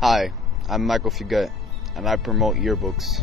Hi, I'm Michael Fuguet, and I promote yearbooks.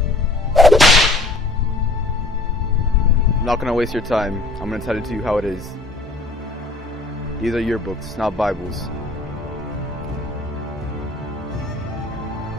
I'm not gonna waste your time. I'm gonna tell it to you how it is. These are yearbooks, not Bibles.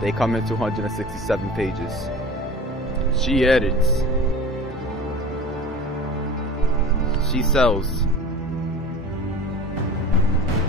They come in 267 pages. She edits. She sells.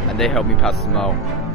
And they help me pass them out.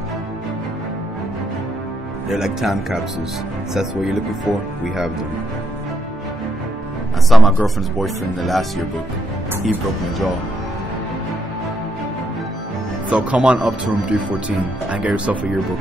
They're like time capsules. That's what you're looking for, we have them. I saw my girlfriend's boyfriend in the last yearbook. He broke my jaw. So come on up to room 314 and get yourself a yearbook.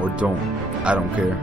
Or don't. I don't care.